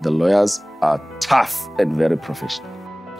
The lawyers are tough and very professional.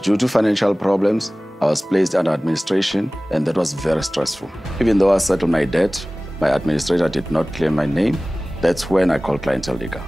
Due to financial problems, I was placed under administration, and that was very stressful. Even though I settled my debt, my administrator did not clear my name. That's when I called Clientele Legal.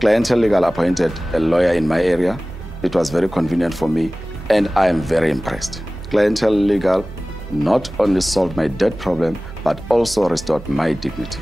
Clientele Legal appointed a lawyer in my area. It was very convenient for me, and I am very impressed. Clientele Legal not only solved my debt problem, but also restored my dignity.